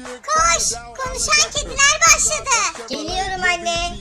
Koş! Konuşan kediler başladı. Geliyorum anne.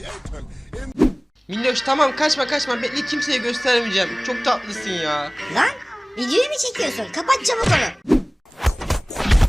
Minnoş tamam kaçma kaçma bekle kimseye göstermeyeceğim. Çok tatlısın ya. Lan videoyu mu çekiyorsun? Kapat çabuk onu.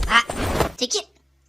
Ha, Tekin.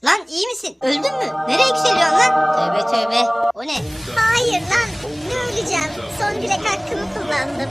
Lan iyi misin? Öldün mü? Nereye yükseliyorsun lan? Tövbe tövbe. O ne? Hayır lan. Ne öleceğim? Son dilek hakkımı kullandım.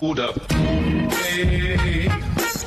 Hold up. Hey,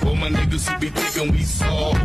for my niggas who be thinking we soft,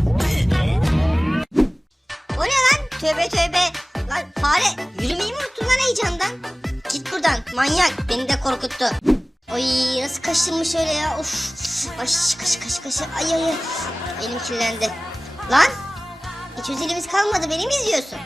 Tövbe tövbe. Lan fare yürümeyi mi unuttun lan heyecandan? Git buradan manyak beni de korkuttu. Oy nasıl kaşınmış öyle ya of. Ay kaşı kaşı kaşı ay ay ay. Elim kirlendi. Lan hiç özelimiz kalmadı beni mi izliyorsun?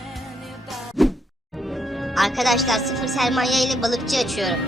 Arkadaşlar sıfır sermaye ile balıkçı açıyorum.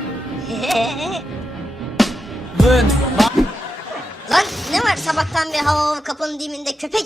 Lan ne var sabahtan beri hava kapının dibinde köpek.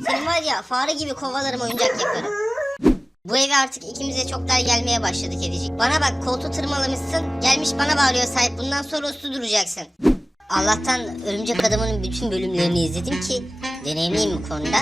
Senin var ya fare gibi kovalarım oyuncak yaparım. Bu eve artık ikimize çok dar gelmeye başladı kedicik. Bana bak koltuğu tırmalamışsın. Gelmiş bana bağırıyor sahip. Bundan sonra uslu duracaksın. Allah'tan örümcek adamının bütün bölümlerini izledim ki deneyimliyim bu konuda.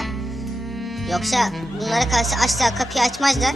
Yoksa bunlara karşı asla kapıyı açmaz da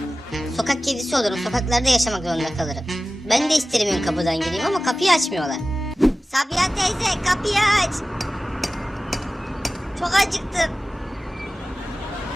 sokak kedisi olurum. Sokaklarda yaşamak zorunda kalırım. Ben de isterim ön kapıdan gireyim ama kapıyı açmıyorlar. Sabiha teyze kapıyı aç. Çok acıktım.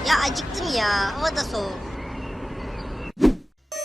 Ya acıktım ya. Hava da soğuk.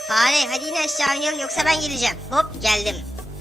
Fare hadi in aşağı oynayalım yoksa ben geleceğim. Hop geldim.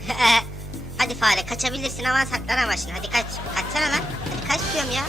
hadi fare kaçabilirsin ama saklanamazsın. Hadi kaç. Kaçsana lan. Hadi kaç diyorum ya.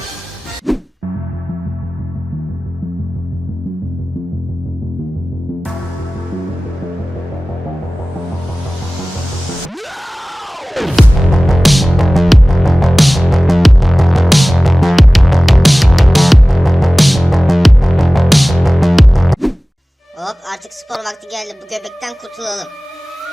Spor vakti geldi. Bu göbekten kurtulalım.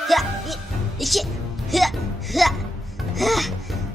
Bir, iki, hı, hı, hı,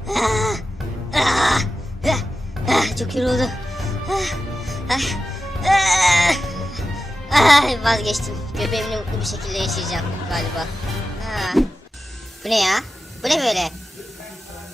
ah, ah, hı, ah, çok yoruldum. Ah, ah, ah, ah, vazgeçtim. Göbeğimle mutlu bir şekilde yaşayacağım galiba. Bu ne ya? Bu ne böyle?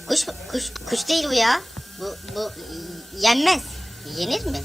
Kuş, kuş, kuş değil bu ya. Bu, bu yenmez. Yenir mi?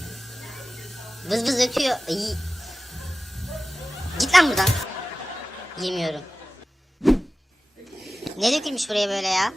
Vız vız ötüyor. Lan buradan. Yemiyorum. Ne dökülmüş buraya böyle ya?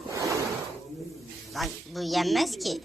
Lan bu yenmez ki.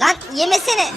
Lan yemesene.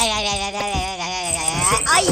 Ay ay ay ay ay ay ay ay ay.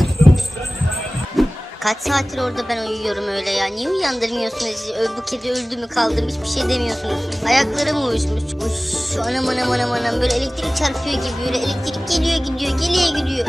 Kaç saattir orada ben uyuyorum öyle ya. Niye uyandırmıyorsunuz? Bu kedi öldü mü kaldı mı hiçbir şey demiyorsunuz. Ayaklarım uyuşmuş. Uş, anam anam anam anam. Böyle elektrik çarpıyor gibi. Böyle elektrik geliyor gidiyor. Geliyor gidiyor.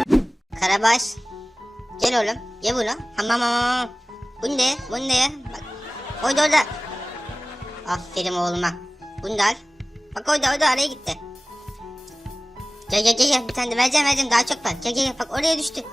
Karabaş. Gel oğlum. Ye bunu. Hamam hamam ye. Bunu da ye. Bak. Oydu orada. Aferin oğluma. Bunu da al. Bak oydu oydu araya gitti. Gel gel gel gel. Bir tane de vereceğim vereceğim. Daha çok var. Gel gel gel. Bak oraya düştü.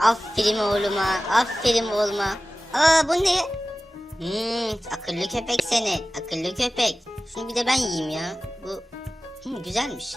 Aferin oğluma. Aferin oğluma. Aa bu ne? Hmm, akıllı köpek seni. Akıllı köpek. Şunu bir de ben yiyeyim ya. Bu hmm, güzelmiş.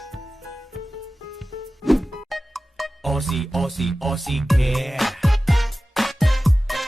Aussie, Aussie, Aussie care.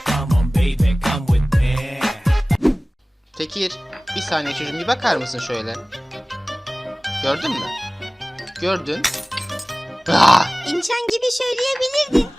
Come on, baby, come with me. Tekir bir saniye çocuğum bir bakar mısın şöyle? Gördün mü? Gördün. Ah! İnsan gibi söyleyebilirdin.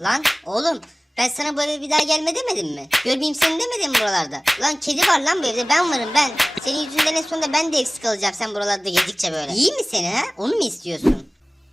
Lan oğlum ben sana bu eve bir daha gelme demedim mi? Görmeyeyim seni demedim mi buralarda? Lan kedi var lan bu evde ben varım ben. Senin yüzünden en sonunda ben de eksik kalacağım sen buralarda yedikçe böyle. İyi mi seni ha? Onu mu istiyorsun?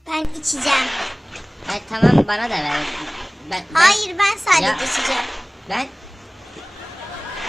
Ben içeceğim. Ha, tamam bana da ver. Ben, ben, Hayır ben sadece Ya. içeceğim. Ben...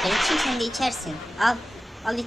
Ben içeyim sen de içersin. Al. Al iç.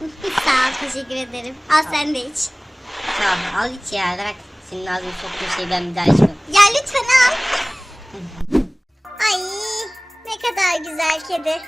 Sağ ol teşekkür ederim. Al sen de iç. Tamam al iç ya. Bırak. Senin ağzına soktuğun şeyi ben bir daha içmem. Ya lütfen al. Ay ne kadar güzel kedi.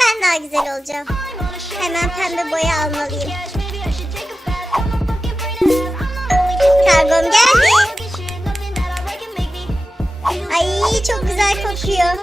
Ben daha güzel olacağım. Hemen pembe boya almalıyım. Kargom geldi. Ay çok güzel kokuyor.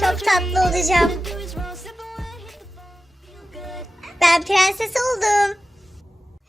Çok tatlı olacağım. Ben prenses oldum.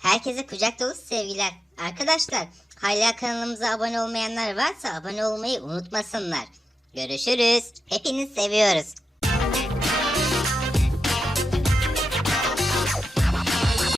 Herkese kucak dolusu sevgiler. Arkadaşlar Hala kanalımıza abone olmayanlar varsa abone olmayı unutmasınlar. Görüşürüz. Hepinizi seviyoruz.